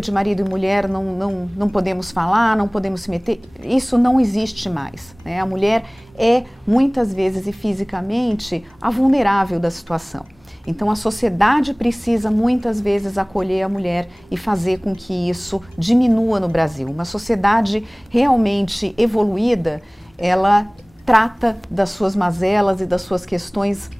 de marido e mulher, não, não, não podemos falar, não podemos se meter, isso não existe mais. Né? A mulher é, muitas vezes e fisicamente, a vulnerável da situação. Então, a sociedade precisa muitas vezes acolher a mulher e fazer com que isso diminua no Brasil. Uma sociedade realmente evoluída, ela trata das suas mazelas e das suas questões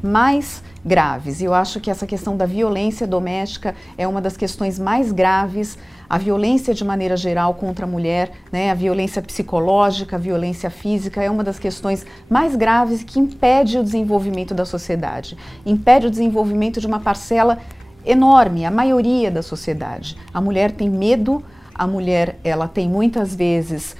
mais graves. E eu acho que essa questão da violência doméstica é uma das questões mais graves. A violência de maneira geral contra a mulher, né, a violência psicológica, a violência física é uma das questões mais graves que impede o desenvolvimento da sociedade, impede o desenvolvimento de uma parcela enorme, a maioria da sociedade. A mulher tem medo, a mulher ela tem muitas vezes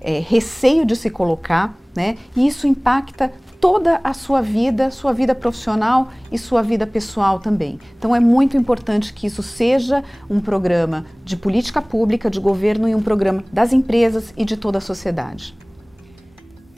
é, receio de se colocar, né? E isso impacta toda a sua vida, sua vida profissional e sua vida pessoal também. Então é muito importante que isso seja um programa de política pública, de governo e um programa das empresas e de toda a sociedade.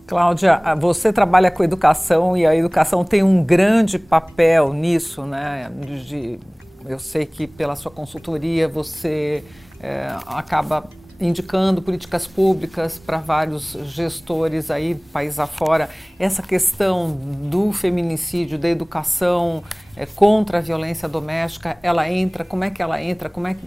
Cláudia, você trabalha com educação e a educação tem um grande papel nisso, né? De, eu sei que pela sua consultoria você é, acaba indicando políticas públicas para vários gestores aí, país afora, essa questão do feminicídio, da educação é, contra a violência doméstica, ela entra, como é que ela entra, como é que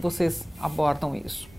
vocês abordam isso?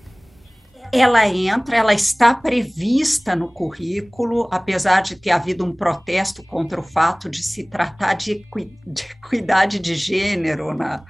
Ela entra, ela está prevista no currículo, apesar de ter havido um protesto contra o fato de se tratar de, de equidade de gênero na,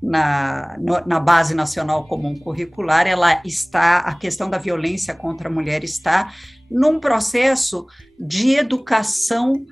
na, na Base Nacional Comum Curricular, ela está, a questão da violência contra a mulher está num processo de educação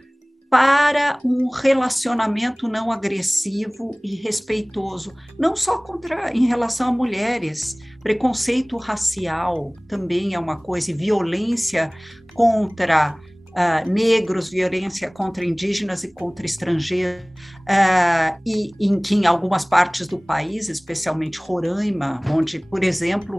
para um relacionamento não agressivo e respeitoso, não só contra em relação a mulheres, preconceito racial também é uma coisa, e violência contra uh, negros, violência contra indígenas e contra estrangeiros, uh, e em que em algumas partes do país, especialmente Roraima, onde, por exemplo,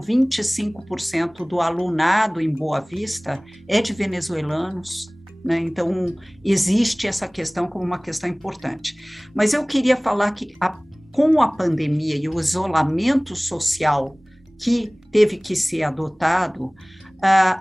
25% do alunado em Boa Vista é de venezuelanos, né? Então, existe essa questão como uma questão importante. Mas eu queria falar que a, com a pandemia e o isolamento social que teve que ser adotado, uh,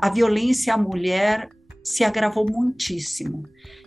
a violência à mulher se agravou muitíssimo.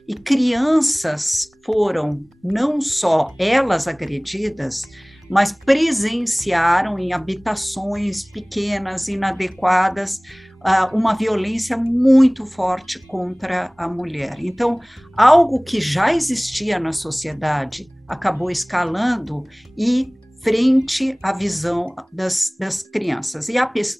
E crianças foram não só elas agredidas, mas presenciaram em habitações pequenas, inadequadas, ah, uma violência muito forte contra a mulher. Então, algo que já existia na sociedade acabou escalando e frente à visão das, das crianças. E há,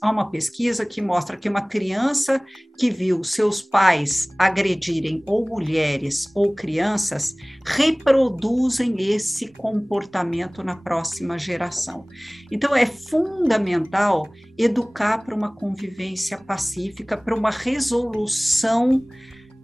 há, uma pesquisa que mostra que uma criança que viu seus pais agredirem ou mulheres ou crianças reproduzem esse comportamento na próxima geração. Então, é fundamental educar para uma convivência pacífica, para uma resolução.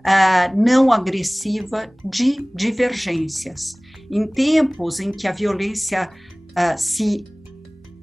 Uh, não agressiva de divergências. Em tempos em que a violência uh, se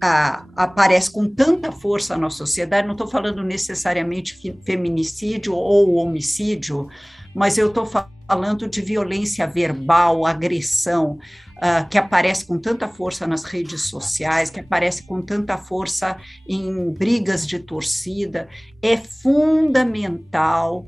uh, aparece com tanta força na sociedade, não estou falando necessariamente feminicídio ou homicídio, mas eu estou falando de violência verbal, agressão, uh, que aparece com tanta força nas redes sociais, que aparece com tanta força em brigas de torcida, é fundamental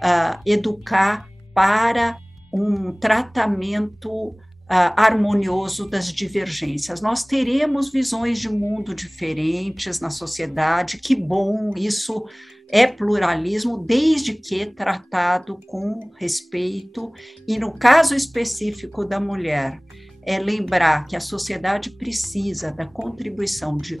educar para um tratamento harmonioso das divergências. Nós teremos visões de mundo diferentes na sociedade, que bom, isso é pluralismo, desde que tratado com respeito, e no caso específico da mulher, é lembrar que a sociedade precisa da contribuição de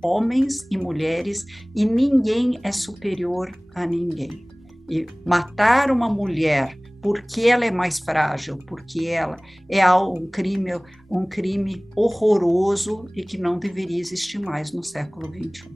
homens e mulheres e ninguém é superior a ninguém. E matar uma mulher porque ela é mais frágil, porque ela é um crime, um crime horroroso e que não deveria existir mais no século XXI.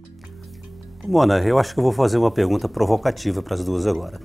Mona, eu acho que eu vou fazer uma pergunta provocativa para as duas agora,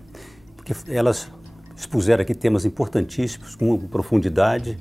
porque elas expuseram aqui temas importantíssimos, com profundidade,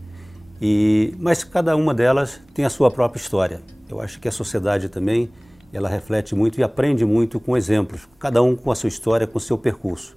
e mas cada uma delas tem a sua própria história. Eu acho que a sociedade também ela reflete muito e aprende muito com exemplos, cada um com a sua história, com o seu percurso.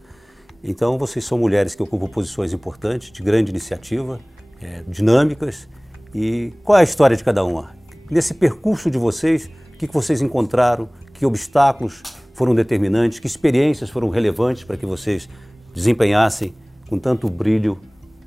Então, vocês são mulheres que ocupam posições importantes, de grande iniciativa, é, dinâmicas. E qual é a história de cada uma? Nesse percurso de vocês, o que vocês encontraram? Que obstáculos foram determinantes? Que experiências foram relevantes para que vocês desempenhassem com tanto brilho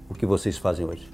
o que vocês fazem hoje?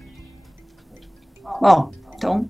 Bom, então,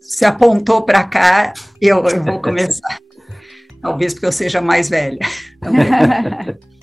se apontou para cá, eu, eu vou começar. Talvez porque eu seja mais velha.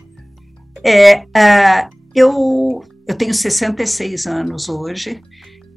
É, uh, eu eu tenho 66 anos hoje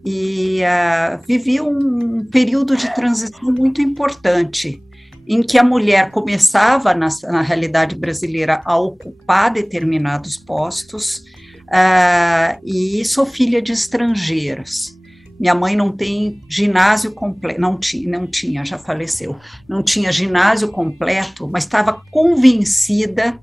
e uh, vivi um período de transição muito importante, em que a mulher começava, na, na realidade brasileira, a ocupar determinados postos, uh, e sou filha de estrangeiros. Minha mãe não tem ginásio completo, não não tinha, já faleceu, não tinha ginásio completo, mas estava convencida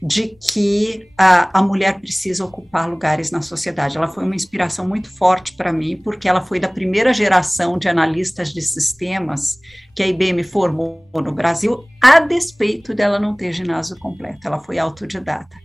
de que a, a mulher precisa ocupar lugares na sociedade. Ela foi uma inspiração muito forte para mim, porque ela foi da primeira geração de analistas de sistemas que a IBM formou no Brasil, a despeito dela não ter ginásio completo, ela foi autodidata.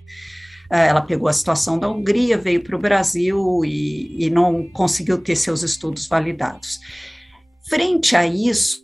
Ah, ela pegou a situação da Hungria, veio para o Brasil e, e não conseguiu ter seus estudos validados. Frente a isso,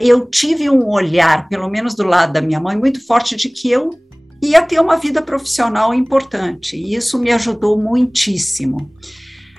eu tive um olhar, pelo menos do lado da minha mãe, muito forte de que eu ia ter uma vida profissional importante, e isso me ajudou muitíssimo.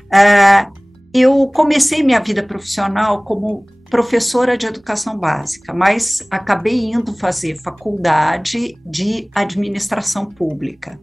Uh, eu comecei minha vida profissional como professora de educação básica, mas acabei indo fazer faculdade de administração pública.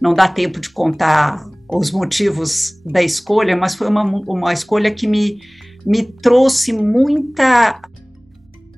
Não dá tempo de contar os motivos da escolha, mas foi uma, uma escolha que me, me trouxe muita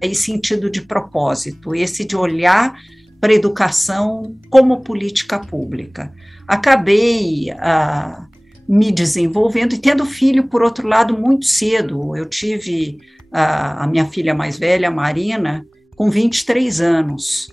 esse sentido de propósito, esse de olhar para a educação como política pública. Acabei ah, me desenvolvendo e tendo filho, por outro lado, muito cedo. Eu tive ah, a minha filha mais velha, Marina, com 23 anos,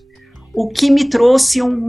o que me trouxe um,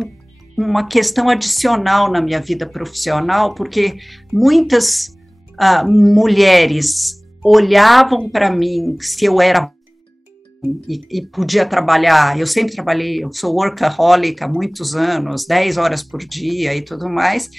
uma questão adicional na minha vida profissional, porque muitas ah, mulheres olhavam para mim se eu era e, e, podia trabalhar. Eu sempre trabalhei, eu sou workaholic há muitos anos, 10 horas por dia e tudo mais.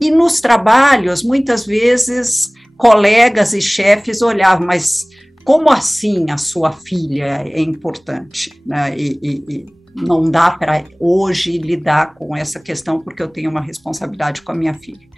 E nos trabalhos, muitas vezes, colegas e chefes olhavam, mas como assim a sua filha é importante? Né? E, e, e não dá para hoje lidar com essa questão, porque eu tenho uma responsabilidade com a minha filha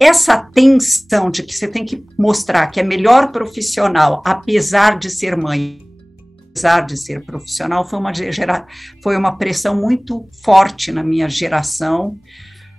essa tensão de que você tem que mostrar que é melhor profissional, apesar de ser mãe, apesar de ser profissional, foi uma, gera, foi uma pressão muito forte na minha geração,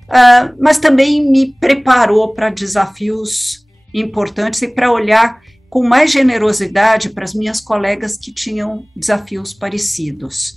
uh, mas também me preparou para desafios importantes e para olhar com mais generosidade para as minhas colegas que tinham desafios parecidos.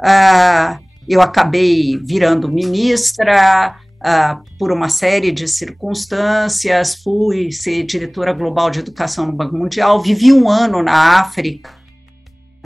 Uh, eu acabei virando ministra, Uh, por uma série de circunstâncias, fui ser diretora global de educação no Banco Mundial, vivi um ano na África,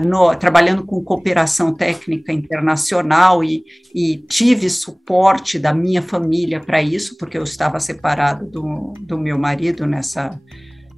no, trabalhando com cooperação técnica internacional e, e, tive suporte da minha família para isso, porque eu estava separado do, do meu marido nessa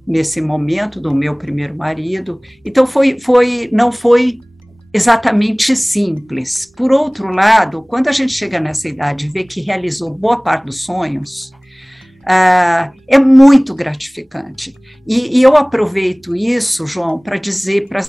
nesse momento do meu primeiro marido. Então foi foi não foi exatamente simples. Por outro lado, quando a gente chega nessa idade e vê que realizou boa parte dos sonhos, uh, é muito gratificante. E, e eu aproveito isso, João, para dizer para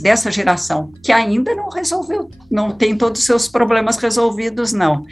dessa geração, que ainda não resolveu, não tem todos os seus problemas resolvidos, não,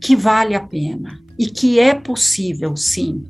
que vale a pena e que é possível, sim,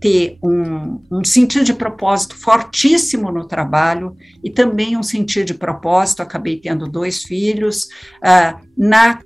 ter um, um, sentido de propósito fortíssimo no trabalho e também um sentido de propósito. Acabei tendo dois filhos, uh, na,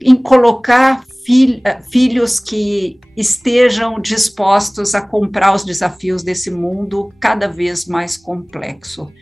em colocar fil, uh, filhos que estejam dispostos a comprar os desafios desse mundo cada vez mais complexo.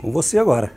Com você agora.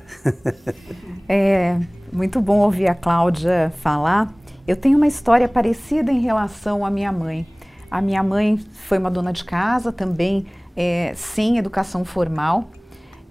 é muito bom ouvir a Cláudia falar. Eu tenho uma história parecida em relação à minha mãe. A minha mãe foi uma dona de casa também, é, sem educação formal.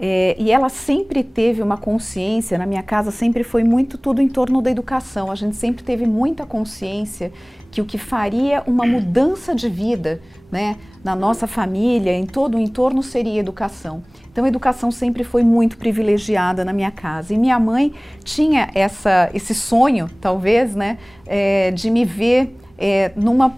É, e ela sempre teve uma consciência, na minha casa sempre foi muito tudo em torno da educação. A gente sempre teve muita consciência que o que faria uma mudança de vida né, na nossa família, em todo o entorno, seria educação. Então, a educação sempre foi muito privilegiada na minha casa. E minha mãe tinha essa, esse sonho, talvez, né, é, de me ver é, numa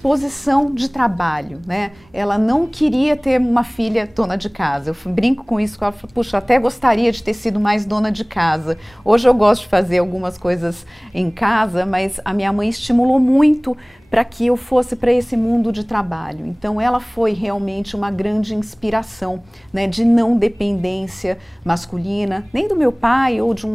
posição de trabalho, né? Ela não queria ter uma filha dona de casa. Eu brinco com isso, ela fala, puxa, até gostaria de ter sido mais dona de casa. Hoje eu gosto de fazer algumas coisas em casa, mas a minha mãe estimulou muito para que eu fosse para esse mundo de trabalho. Então, ela foi realmente uma grande inspiração né, de não dependência masculina, nem do meu pai ou de um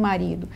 marido.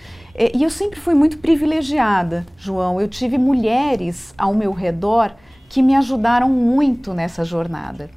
E eu sempre fui muito privilegiada, João. Eu tive mulheres ao meu redor que me ajudaram muito nessa jornada.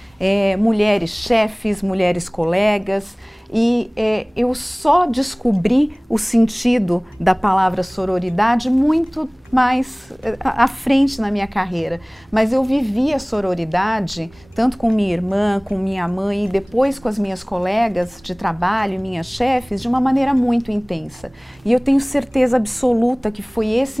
É, mulheres chefes, mulheres colegas, e é, eu só descobri o sentido da palavra sororidade muito mais é, à frente na minha carreira. Mas eu vivi a sororidade tanto com minha irmã, com minha mãe e depois com as minhas colegas de trabalho, minhas chefes, de uma maneira muito intensa. E eu tenho certeza absoluta que foi esse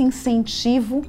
incentivo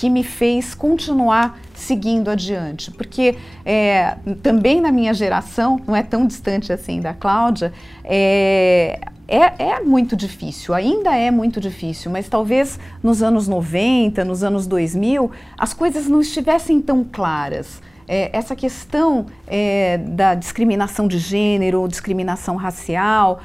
que me fez continuar seguindo adiante. Porque é, também na minha geração, não é tão distante assim da Cláudia, é, é, é, muito difícil, ainda é muito difícil, mas talvez nos anos 90, nos anos 2000, as coisas não estivessem tão claras é, essa questão é, da discriminação de gênero, discriminação racial,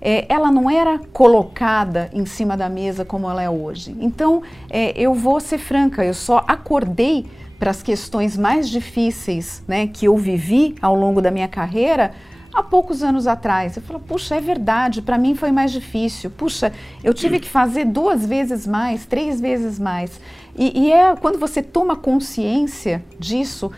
é, ela não era colocada em cima da mesa como ela é hoje. Então, é, eu vou ser franca, eu só acordei para as questões mais difíceis né, que eu vivi ao longo da minha carreira há poucos anos atrás. Eu falo, puxa, é verdade, para mim foi mais difícil. Puxa, eu tive que fazer duas vezes mais, três vezes mais. E, e é quando você toma consciência disso,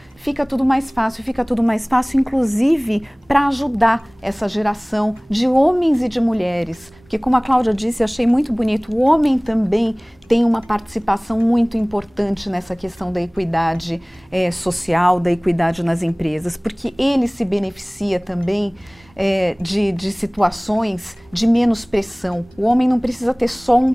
fica tudo mais fácil, fica tudo mais fácil, inclusive para ajudar essa geração de homens e de mulheres. Porque, como a Cláudia disse, achei muito bonito, o homem também tem uma participação muito importante nessa questão da equidade é, social, da equidade nas empresas, porque ele se beneficia também é, de, de situações de menos pressão. O homem não precisa ter só um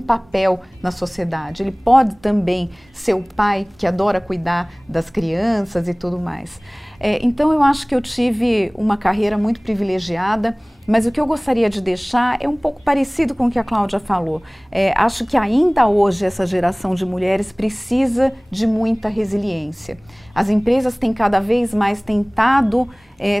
papel na sociedade, ele pode também ser o pai que adora cuidar das crianças e tudo mais. É, então eu acho que eu tive uma carreira muito privilegiada. Mas o que eu gostaria de deixar é um pouco parecido com o que a Cláudia falou. É, acho que ainda hoje essa geração de mulheres precisa de muita resiliência. As empresas têm cada vez mais tentado é,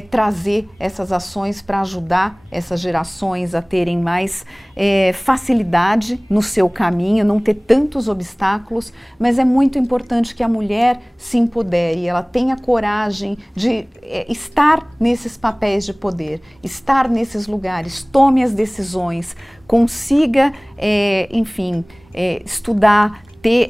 trazer essas ações para ajudar essas gerações a terem mais é, facilidade no seu caminho, não ter tantos obstáculos, mas é muito importante que a mulher se empodere, ela tenha coragem de é, estar nesses papéis de poder, estar nesses lugares, tome as decisões, consiga, é, enfim, é, estudar, ter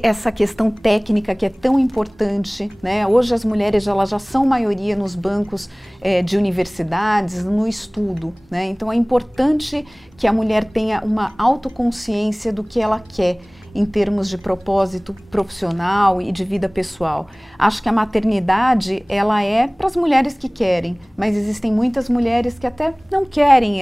essa questão técnica que é tão importante. Né? Hoje as mulheres elas já são maioria nos bancos é, de universidades, no estudo. Né? Então é importante que a mulher tenha uma autoconsciência do que ela quer em termos de propósito profissional e de vida pessoal. Acho que a maternidade ela é para as mulheres que querem, mas existem muitas mulheres que até não querem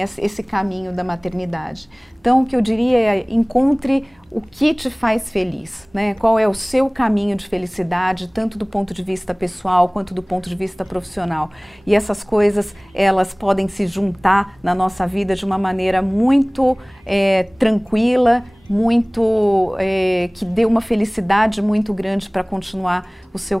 esse caminho da maternidade. Então, o que eu diria é encontre o que te faz feliz, né? Qual é o seu caminho de felicidade, tanto do ponto de vista pessoal quanto do ponto de vista profissional. E essas coisas, elas podem se juntar na nossa vida de uma maneira muito é, tranquila, muito é, que dê uma felicidade muito grande para continuar o seu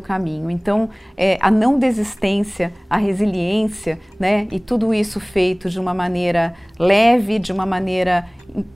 caminho. Então, é, a não desistência, a resiliência, né, e tudo isso feito de uma maneira leve, de uma maneira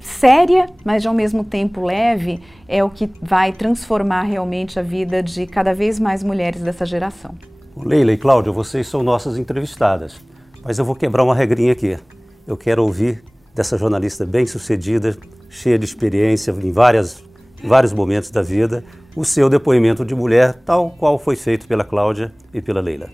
séria, mas ao mesmo tempo leve, é o que vai transformar realmente a vida de cada vez mais mulheres dessa geração. Leila e Cláudia, vocês são nossas entrevistadas, mas eu vou quebrar uma regrinha aqui. Eu quero ouvir dessa jornalista bem sucedida, cheia de experiência em várias, vários momentos da vida, o seu depoimento de mulher, tal qual foi feito pela Cláudia e pela Leila.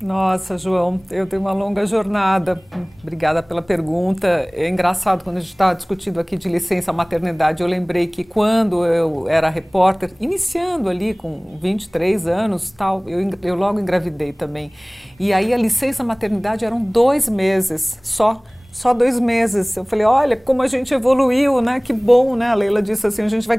Nossa, João, eu tenho uma longa jornada. Obrigada pela pergunta. É engraçado, quando a gente estava discutindo aqui de licença maternidade, eu lembrei que quando eu era repórter, iniciando ali com 23 anos, tal, eu, eu logo engravidei também. E aí a licença maternidade eram dois meses só só dois meses. Eu falei, olha como a gente evoluiu, né? Que bom, né? A Leila disse assim, a gente vai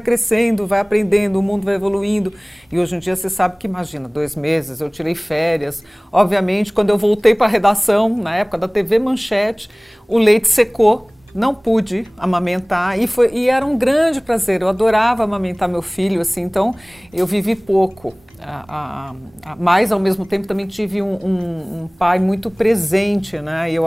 crescendo, vai aprendendo, o mundo vai evoluindo. E hoje em dia você sabe que, imagina, dois meses, eu tirei férias. Obviamente, quando eu voltei para a redação, na época da TV Manchete, o leite secou, não pude amamentar e, foi, e era um grande prazer. Eu adorava amamentar meu filho, assim, então eu vivi pouco a, a, mas ao mesmo tempo também tive um, um, um, pai muito presente, né? E eu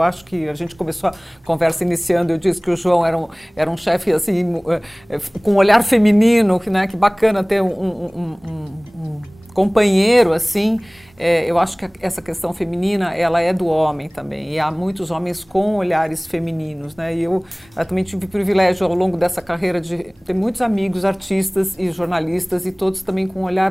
acho que a gente começou a conversa iniciando, eu disse que o João era um, era um chefe assim eh, eh, com um olhar feminino, que, né? Que bacana ter um, um companheiro assim, é, eu acho que essa questão feminina ela é do homem também e há muitos homens com olhares femininos, né? E eu, eu também tive o privilégio ao longo dessa carreira de ter muitos amigos artistas e jornalistas e todos também com um olhar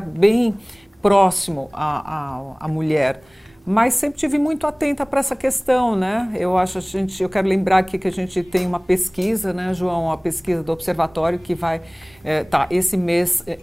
bem próximo à, à, à mulher mas sempre tive muito atenta para essa questão, né? Eu acho a gente, eu quero lembrar aqui que a gente tem uma pesquisa, né, João, uma pesquisa do observatório que vai, é, tá, esse mês é,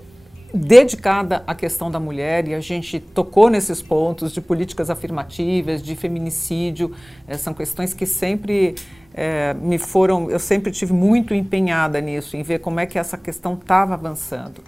dedicada à questão da mulher e a gente tocou nesses pontos de políticas afirmativas, de feminicídio, é, são questões que sempre é, me foram, eu sempre tive muito empenhada nisso, em ver como é que essa questão estava avançando.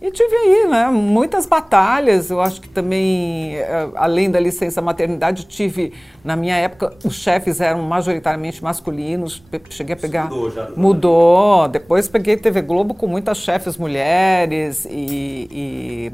E tive aí, né, muitas batalhas. Eu acho que também, eh, além da licença maternidade, tive, na minha época, os chefes eram majoritariamente masculinos. Cheguei a pegar. Isso mudou já. Mudou. Depois peguei TV Globo com muitas chefes mulheres e, e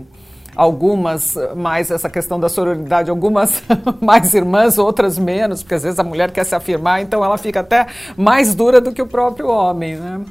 algumas mais essa questão da sororidade, algumas mais irmãs, outras menos, porque às vezes a mulher quer se afirmar, então ela fica até mais dura do que o próprio homem, né?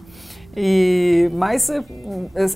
E, mas eh,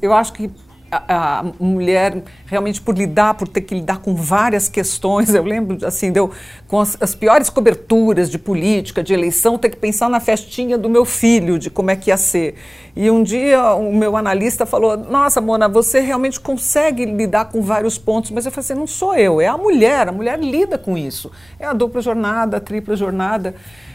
eu acho que a, a, mulher realmente por lidar, por ter que lidar com várias questões. Eu lembro, assim, deu com as, as, piores coberturas de política, de eleição, ter que pensar na festinha do meu filho, de como é que ia ser. E um dia o meu analista falou: Nossa, Mona, você realmente consegue lidar com vários pontos, mas eu falei assim: não sou eu, é a mulher, a mulher lida com isso. É a dupla jornada, a tripla jornada.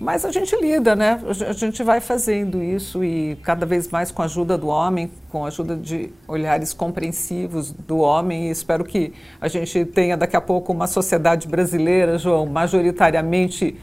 Mas a gente lida, né? A gente vai fazendo isso e cada vez mais com a ajuda do homem, com a ajuda de olhares compreensivos do homem. E espero que a gente tenha daqui a pouco uma sociedade brasileira, João, majoritariamente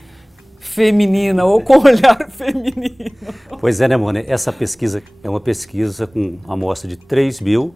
feminina ou com olhar feminino. Pois é, né, Mônica? Essa pesquisa é uma pesquisa com amostra de 3 mil,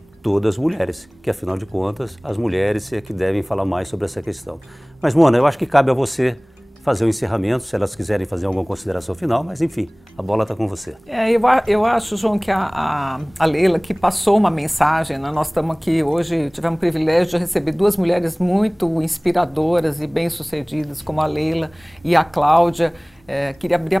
todas mulheres, que afinal de contas, as mulheres é que devem falar mais sobre essa questão. Mas, Mona, eu acho que cabe a você fazer o encerramento, se elas quiserem fazer alguma consideração final, mas enfim, a bola está com você. É, eu, eu acho, João, que a, a, a Leila que passou uma mensagem, né? nós estamos aqui hoje, tivemos o privilégio de receber duas mulheres muito inspiradoras e bem-sucedidas, como a Leila e a Cláudia, é, queria abrir a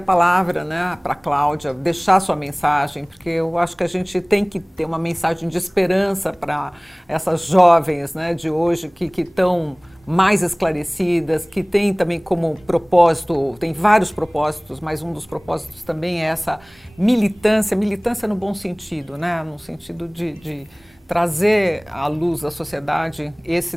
palavra né, para a Cláudia, deixar sua mensagem, porque eu acho que a gente tem que ter uma mensagem de esperança para essas jovens né, de hoje que estão mais esclarecidas, que tem também como propósito, tem vários propósitos, mas um dos propósitos também é essa militância, militância no bom sentido, né? no sentido de, de trazer à luz da sociedade esse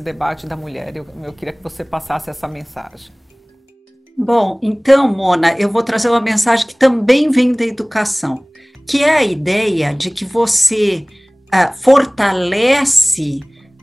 debate da mulher. Eu, eu queria que você passasse essa mensagem. Bom, então, Mona, eu vou trazer uma mensagem que também vem da educação, que é a ideia de que você uh, fortalece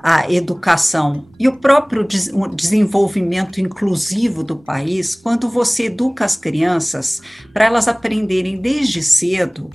a educação e o próprio desenvolvimento inclusivo do país, quando você educa as crianças para elas aprenderem desde cedo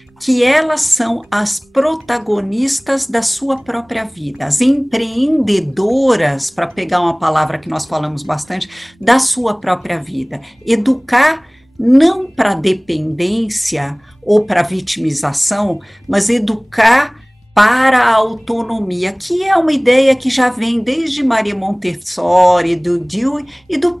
que elas são as protagonistas da sua própria vida, as empreendedoras, para pegar uma palavra que nós falamos bastante, da sua própria vida. Educar não para dependência ou para vitimização, mas educar para a autonomia, que é uma ideia que já vem desde Maria Montessori, do Dewey e do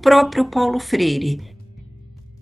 próprio Paulo Freire,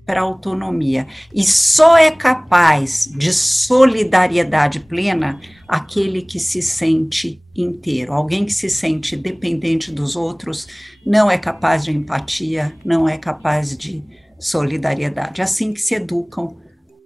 para a autonomia. E só é capaz de solidariedade plena aquele que se sente inteiro. Alguém que se sente dependente dos outros não é capaz de empatia, não é capaz de solidariedade. Assim que se educam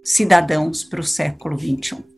cidadãos para o século XXI.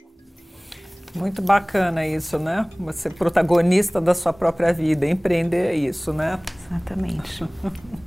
Muito bacana isso, né? Você protagonista da sua própria vida, empreender é isso, né? Exatamente.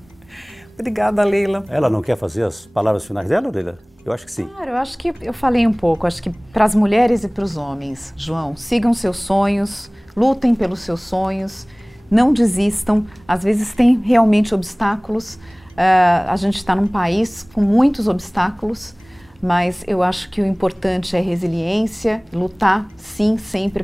Obrigada, Leila. Ela não quer fazer as palavras finais dela, Leila? Eu acho que sim. Claro, eu acho que eu falei um pouco. Acho que para as mulheres e para os homens, João, sigam seus sonhos, lutem pelos seus sonhos, não desistam. Às vezes tem realmente obstáculos. Uh, a gente está num país com muitos obstáculos mas eu acho que o importante é resiliência, lutar sim sempre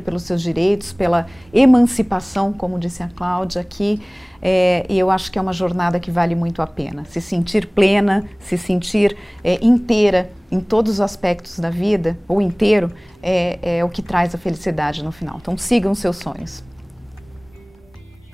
pelos seus direitos, pela emancipação, como disse a Cláudia aqui, é, e eu acho que é uma jornada que vale muito a pena. Se sentir plena, se sentir é, inteira em todos os aspectos da vida, ou inteiro, é, é o que traz a felicidade no final. Então sigam seus sonhos.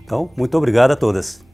Então, muito obrigado a todas.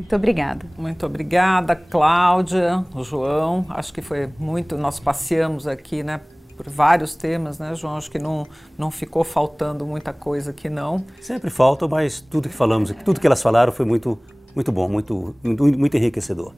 Muito obrigada. Muito obrigada, Cláudia, o João. Acho que foi muito. Nós passeamos aqui, né? por vários temas, né, João? Acho que não, não ficou faltando muita coisa aqui, não. Sempre falta, mas tudo que falamos, tudo que elas falaram foi muito, muito bom, muito, muito, muito enriquecedor.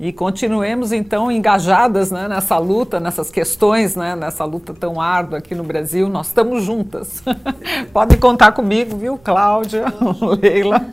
E continuemos então engajadas né, nessa luta, nessas questões, né, nessa luta tão árdua aqui no Brasil. Nós estamos juntas. Pode contar comigo, viu, Cláudia, Leila.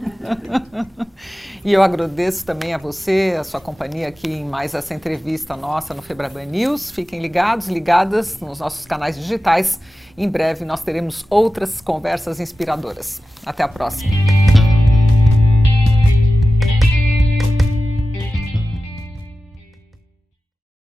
e eu agradeço também a você, a sua companhia aqui em mais essa entrevista nossa no Febraban News. Fiquem ligados, ligadas nos nossos canais digitais. Em breve nós teremos outras conversas inspiradoras. Até a próxima.